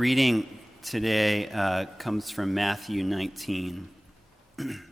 reading today uh, comes from Matthew 19.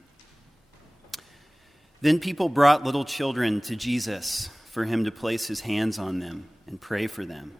then people brought little children to Jesus for him to place his hands on them and pray for them.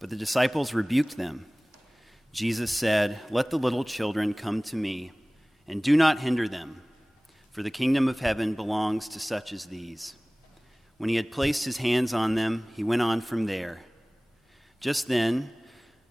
But the disciples rebuked them. Jesus said, Let the little children come to me, and do not hinder them, for the kingdom of heaven belongs to such as these. When he had placed his hands on them, he went on from there. Just then,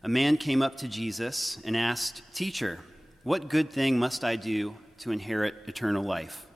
a man came up to Jesus and asked, Teacher, what good thing must I do to inherit eternal life?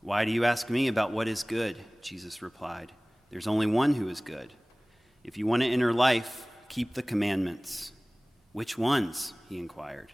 Why do you ask me about what is good? Jesus replied. There's only one who is good. If you want to enter life, keep the commandments. Which ones? he inquired.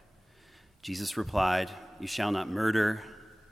Jesus replied, You shall not murder,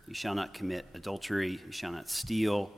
you shall not commit adultery, you shall not steal,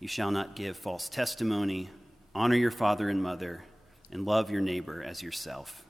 you shall not give false testimony, honor your father and mother and love your neighbor as yourself.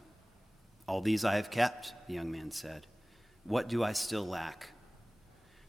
All these I have kept, the young man said. What do I still lack?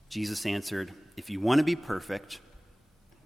Jesus answered, If you want to be perfect,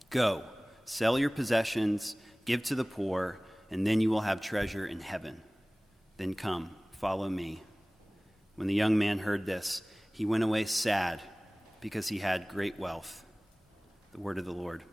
go, sell your possessions, give to the poor, and then you will have treasure in heaven. Then come, follow me. When the young man heard this, he went away sad because he had great wealth. The word of the Lord.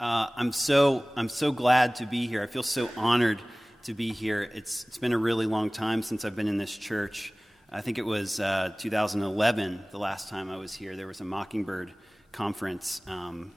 Uh, I'm so I'm so glad to be here. I feel so honored to be here. It's it's been a really long time since I've been in this church. I think it was uh, 2011 the last time I was here. There was a Mockingbird conference, um,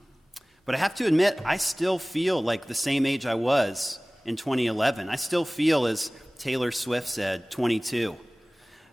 but I have to admit I still feel like the same age I was in 2011. I still feel, as Taylor Swift said, 22.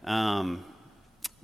Um,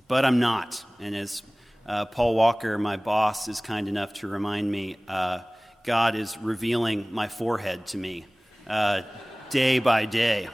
but I'm not, and as uh, Paul Walker, my boss, is kind enough to remind me. Uh, God is revealing my forehead to me uh, day by day.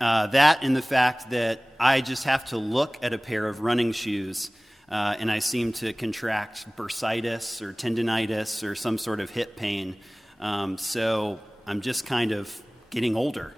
Uh, that and the fact that I just have to look at a pair of running shoes uh, and I seem to contract bursitis or tendonitis or some sort of hip pain. Um, so I'm just kind of getting older.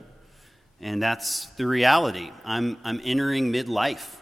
And that's the reality. I'm, I'm entering midlife.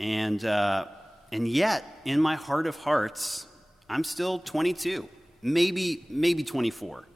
And, uh, and yet, in my heart of hearts, I'm still 22, maybe, maybe 24.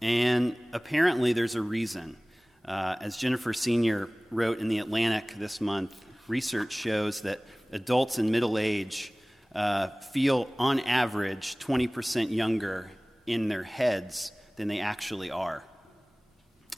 And apparently, there's a reason. Uh, as Jennifer Senior wrote in The Atlantic this month, research shows that adults in middle age uh, feel, on average, 20% younger in their heads than they actually are.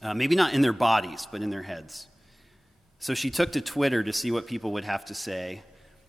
Uh, maybe not in their bodies, but in their heads. So she took to Twitter to see what people would have to say.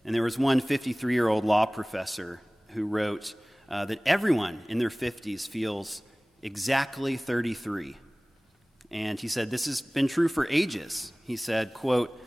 And there was one 53 year old law professor who wrote uh, that everyone in their 50s feels exactly 33. And he said, This has been true for ages. He said, quote,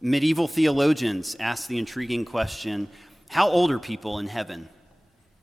Medieval theologians asked the intriguing question How old are people in heaven?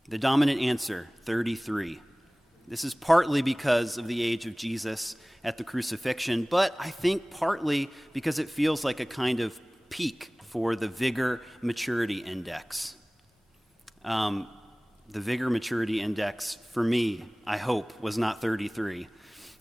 The dominant answer 33. This is partly because of the age of Jesus at the crucifixion, but I think partly because it feels like a kind of peak for the vigor maturity index. Um, the vigor maturity index for me, I hope, was not 33.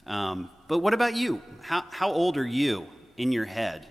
Um, but what about you? How, how old are you in your head?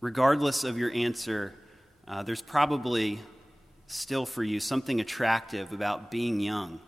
Regardless of your answer, uh, there's probably still for you something attractive about being young.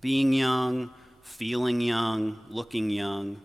Being young, feeling young, looking young.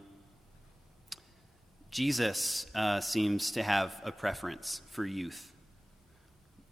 Jesus uh, seems to have a preference for youth.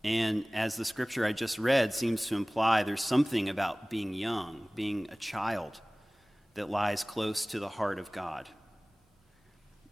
And as the scripture I just read seems to imply, there's something about being young, being a child, that lies close to the heart of God.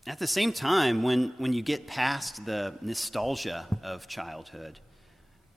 At the same time, when, when you get past the nostalgia of childhood,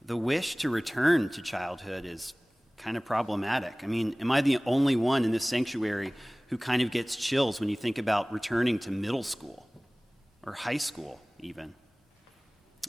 the wish to return to childhood is kind of problematic. I mean, am I the only one in this sanctuary who kind of gets chills when you think about returning to middle school or high school, even?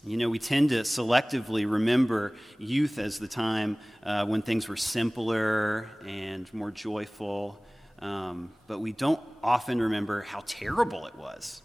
You know, we tend to selectively remember youth as the time uh, when things were simpler and more joyful, um, but we don't often remember how terrible it was.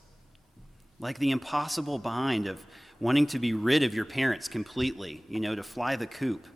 Like the impossible bind of wanting to be rid of your parents completely, you know, to fly the coop,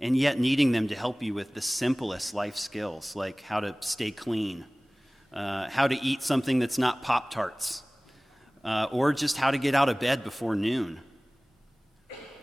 and yet needing them to help you with the simplest life skills, like how to stay clean, uh, how to eat something that's not Pop Tarts, uh, or just how to get out of bed before noon.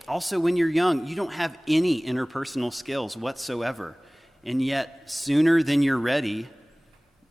Also, when you're young, you don't have any interpersonal skills whatsoever. And yet, sooner than you're ready,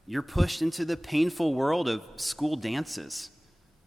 you're pushed into the painful world of school dances,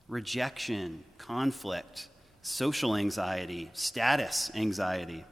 rejection, conflict, social anxiety, status anxiety.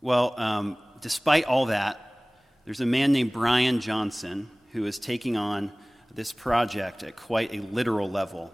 Well, um, despite all that, there's a man named Bryan Johnson who is taking on this project at quite a literal level.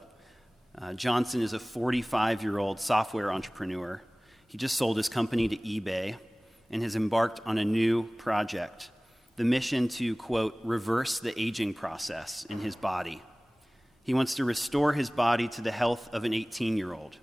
Uh, Johnson is a 45 year old software entrepreneur. He just sold his company to eBay and has embarked on a new project the mission to, quote, reverse the aging process in his body. He wants to restore his body to the health of an 18 year old.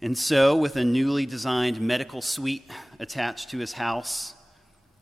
And so, with a newly designed medical suite attached to his house,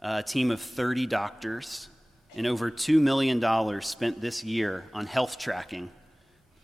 a team of 30 doctors, and over $2 million spent this year on health tracking,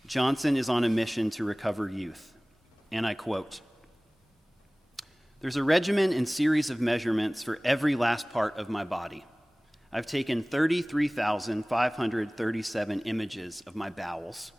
Johnson is on a mission to recover youth. And I quote There's a regimen and series of measurements for every last part of my body. I've taken 33,537 images of my bowels.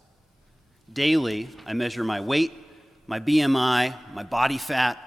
Daily, I measure my weight, my BMI, my body fat,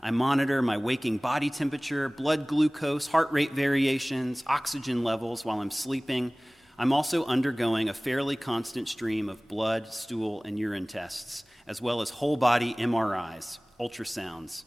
I monitor my waking body temperature, blood glucose, heart rate variations, oxygen levels while I'm sleeping. I'm also undergoing a fairly constant stream of blood, stool, and urine tests, as well as whole body MRIs, ultrasounds.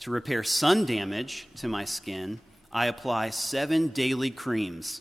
To repair sun damage to my skin, I apply seven daily creams,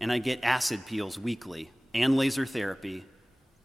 and I get acid peels weekly, and laser therapy,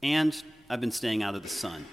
and I've been staying out of the sun.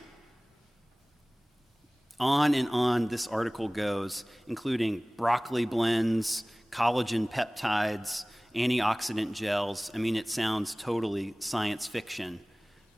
On and on this article goes, including broccoli blends, collagen peptides, antioxidant gels. I mean, it sounds totally science fiction,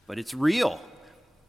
but it's real.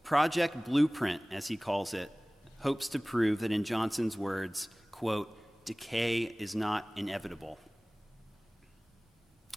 Project Blueprint, as he calls it, hopes to prove that, in Johnson's words, quote, decay is not inevitable.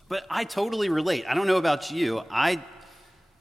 But I totally relate. I don't know about you. I,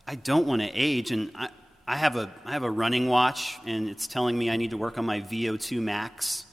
I don't want to age, and I, I have a I have a running watch, and it's telling me I need to work on my VO2 max.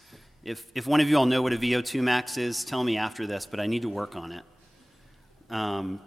If if one of you all know what a VO2 max is, tell me after this. But I need to work on it. Um,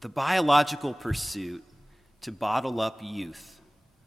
the biological pursuit to bottle up youth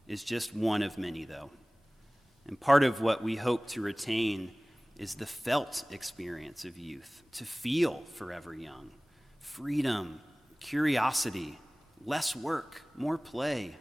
is just one of many, though. And part of what we hope to retain is the felt experience of youth, to feel forever young, freedom, curiosity, less work, more play.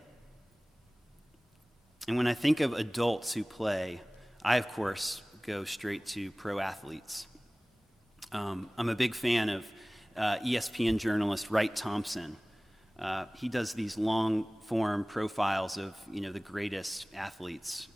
And when I think of adults who play, I, of course, go straight to pro athletes. Um, I'm a big fan of uh, ESPN journalist Wright Thompson. Uh, he does these long form profiles of you know, the greatest athletes.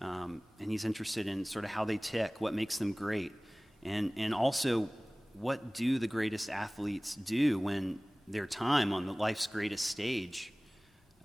Um, and he's interested in sort of how they tick, what makes them great, and, and also what do the greatest athletes do when their time on the life's greatest stage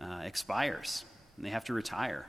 uh, expires and they have to retire.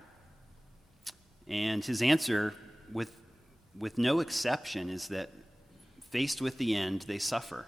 And his answer, with, with no exception, is that faced with the end, they suffer.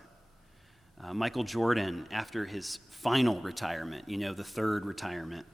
Uh, Michael Jordan, after his final retirement, you know, the third retirement,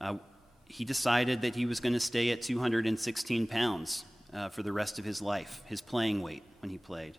uh, he decided that he was going to stay at 216 pounds uh, for the rest of his life, his playing weight when he played.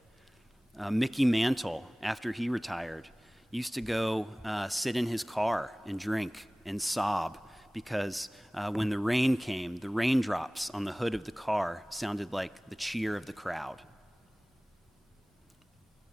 Uh, Mickey Mantle, after he retired, used to go uh, sit in his car and drink and sob because uh, when the rain came, the raindrops on the hood of the car sounded like the cheer of the crowd.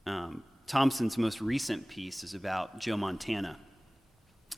Um, Thompson's most recent piece is about Joe Montana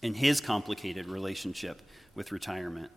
and his complicated relationship with retirement,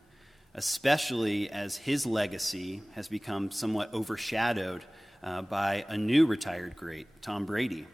especially as his legacy has become somewhat overshadowed uh, by a new retired great, Tom Brady.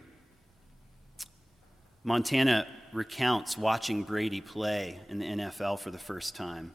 Montana recounts watching Brady play in the NFL for the first time.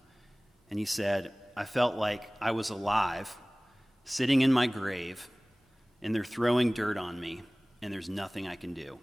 And he said, I felt like I was alive, sitting in my grave, and they're throwing dirt on me, and there's nothing I can do.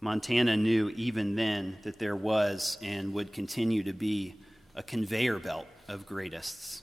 Montana knew even then that there was and would continue to be a conveyor belt of greatest,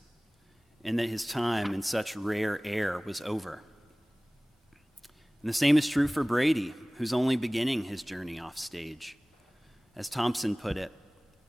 and that his time in such rare air was over. And the same is true for Brady, who's only beginning his journey off stage. As Thompson put it,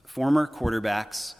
former quarterbacks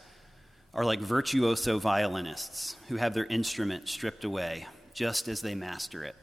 are like virtuoso violinists who have their instrument stripped away just as they master it.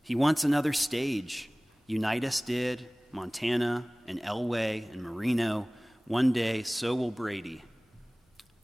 He wants another stage. Unitas did, Montana and Elway and Marino. One day, so will Brady.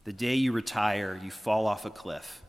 The day you retire, you fall off a cliff.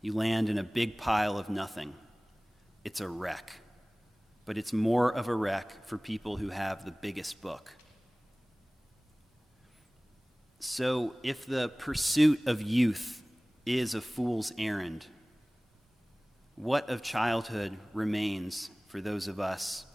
You land in a big pile of nothing. It's a wreck. But it's more of a wreck for people who have the biggest book. So, if the pursuit of youth is a fool's errand, what of childhood remains for those of us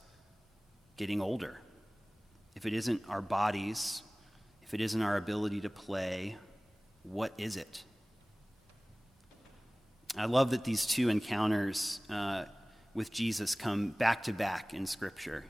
getting older? If it isn't our bodies, if it isn't our ability to play, what is it? I love that these two encounters uh, with Jesus come back to back in Scripture.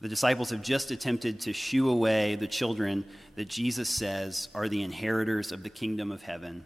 The disciples have just attempted to shoo away the children that Jesus says are the inheritors of the kingdom of heaven.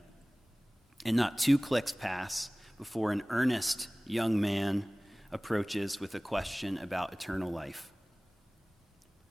And not two clicks pass before an earnest young man approaches with a question about eternal life.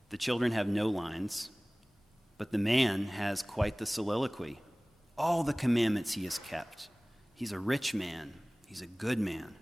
The children have no lines, but the man has quite the soliloquy. All the commandments he has kept. He's a rich man, he's a good man.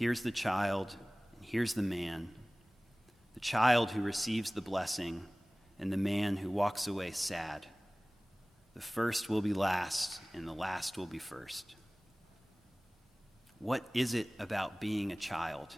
Here's the child, and here's the man. The child who receives the blessing, and the man who walks away sad. The first will be last, and the last will be first. What is it about being a child?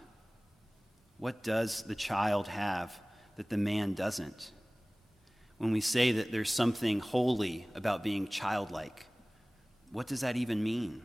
What does the child have that the man doesn't? When we say that there's something holy about being childlike, what does that even mean?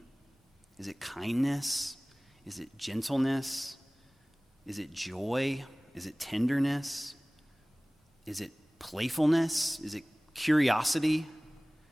Is it kindness? Is it gentleness? Is it joy? Is it tenderness? Is it playfulness? Is it curiosity?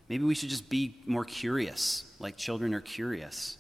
Maybe we should just be more curious, like children are curious.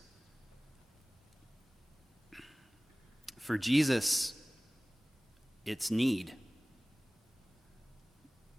For Jesus, it's need.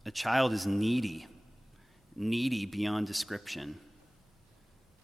A child is needy, needy beyond description.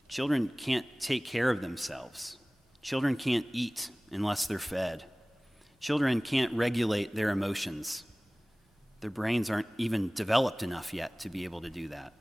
Children can't take care of themselves. Children can't eat unless they're fed. Children can't regulate their emotions. Their brains aren't even developed enough yet to be able to do that.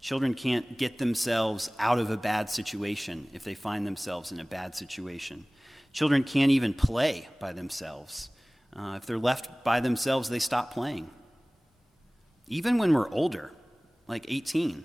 Children can't get themselves out of a bad situation if they find themselves in a bad situation. Children can't even play by themselves. Uh, if they're left by themselves, they stop playing. Even when we're older, like 18,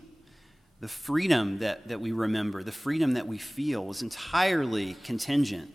the freedom that, that we remember, the freedom that we feel, was entirely contingent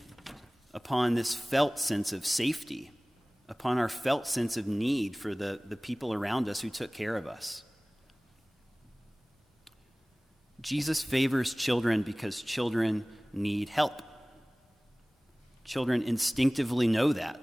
upon this felt sense of safety, upon our felt sense of need for the, the people around us who took care of us. Jesus favors children because children need help. Children instinctively know that.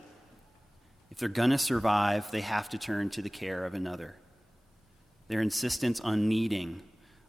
If they're going to survive, they have to turn to the care of another. Their insistence on needing,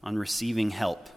on receiving help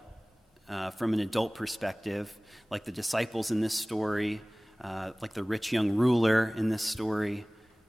uh, from an adult perspective, like the disciples in this story, uh, like the rich young ruler in this story,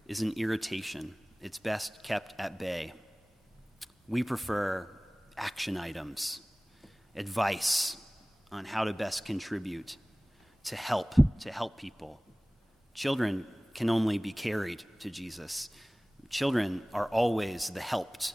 is an irritation. It's best kept at bay. We prefer action items, advice on how to best contribute to help, to help people. Children can only be carried to Jesus. Children are always the helped.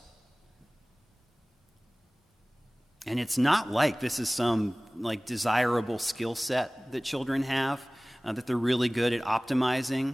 And it's not like this is some like desirable skill set that children have uh, that they're really good at optimizing.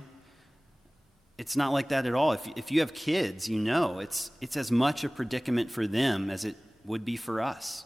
It's not like that at all. If, if you have kids, you know it's, it's as much a predicament for them as it would be for us.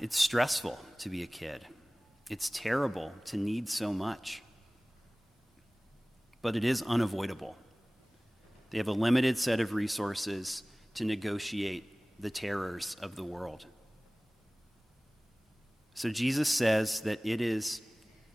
It's stressful to be a kid. It's terrible to need so much. But it is unavoidable. They have a limited set of resources to negotiate the terrors of the world. So Jesus says that it is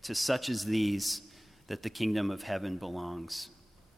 to such as these that the kingdom of heaven belongs.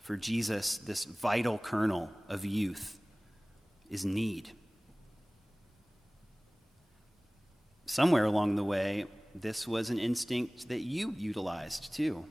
For Jesus, this vital kernel of youth is need. Somewhere along the way, this was an instinct that you utilized too.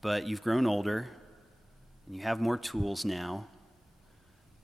But you've grown older, and you have more tools now.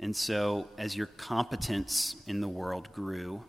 And so, as your competence in the world grew,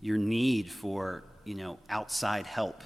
your need for, you know, outside help,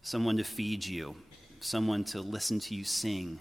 someone to feed you, someone to listen to you sing,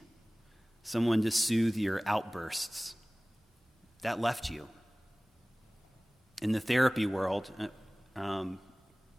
someone to soothe your outbursts, that left you. In the therapy world, uh, um,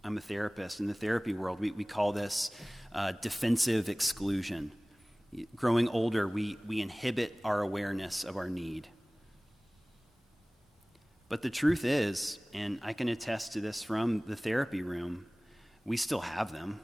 I'm a therapist. In the therapy world, we, we call this uh, defensive exclusion. Growing older, we, we inhibit our awareness of our need. But the truth is, and I can attest to this from the therapy room, we still have them.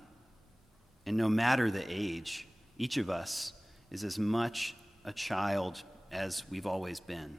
And no matter the age, each of us is as much a child as we've always been.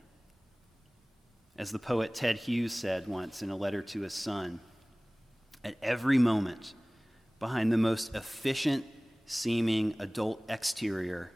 As the poet Ted Hughes said once in a letter to his son, at every moment, behind the most efficient seeming adult exterior,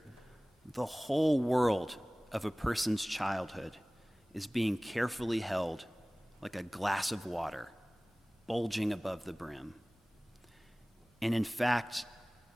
the whole world of a person's childhood is being carefully held like a glass of water, bulging above the brim. And in fact,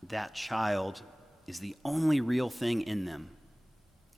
that child is the only real thing in them.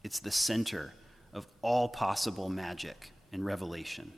It's the center of all possible magic and revelation.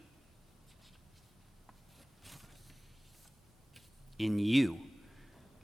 In you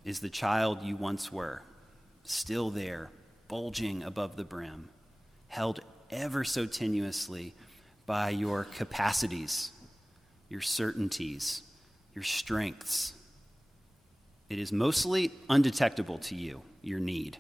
is the child you once were, still there, bulging above the brim, held ever so tenuously by your capacities, your certainties, your strengths. It is mostly undetectable to you, your need,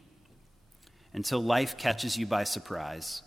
until life catches you by surprise,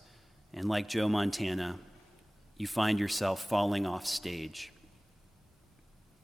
and like Joe Montana, you find yourself falling off stage.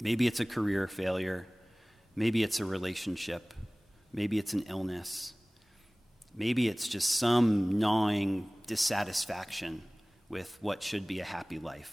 Maybe it's a career failure, maybe it's a relationship, maybe it's an illness, maybe it's just some gnawing dissatisfaction with what should be a happy life.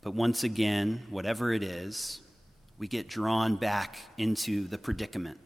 But once again, whatever it is, we get drawn back into the predicament.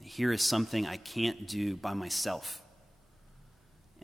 Here is something I can't do by myself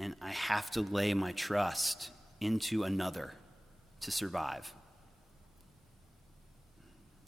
and I have to lay my trust into another to survive.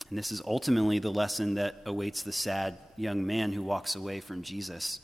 And this is ultimately the lesson that awaits the sad young man who walks away from Jesus.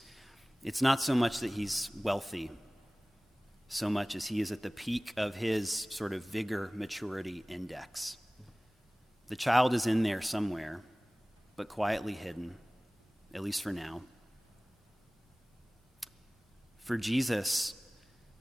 It's not so much that he's wealthy, so much as he is at the peak of his sort of vigor maturity index. The child is in there somewhere, but quietly hidden, at least for now. For Jesus,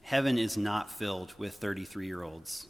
heaven is not filled with 33 year olds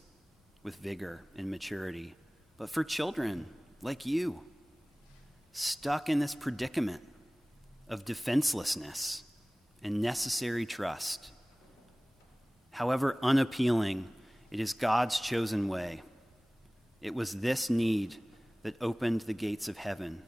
with vigor and maturity, but for children like you, stuck in this predicament of defenselessness and necessary trust. However unappealing, it is God's chosen way. It was this need that opened the gates of heaven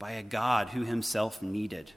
by a God who himself needed,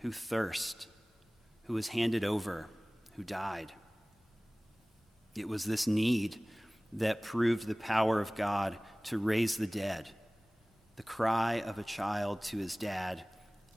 who thirst, who was handed over, who died. It was this need that proved the power of God to raise the dead. The cry of a child to his dad,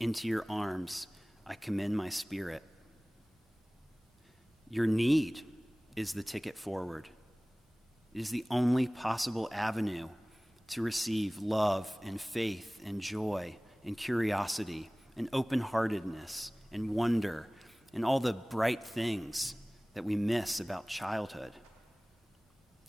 Into your arms I commend my spirit. Your need is the ticket forward. It is the only possible avenue to receive love and faith and joy and curiosity and open heartedness and wonder and all the bright things that we miss about childhood.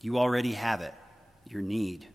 You already have it, your need.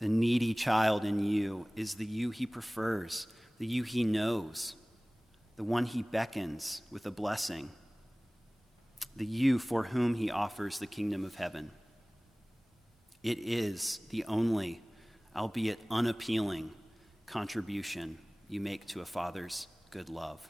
The needy child in you is the you he prefers, the you he knows, the one he beckons with a blessing, the you for whom he offers the kingdom of heaven. It is the only, albeit unappealing, contribution you make to a father's good love.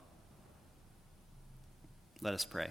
Let us pray.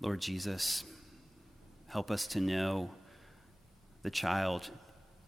Lord Jesus, help us to know the child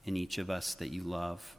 in each of us that you love.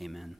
Amen.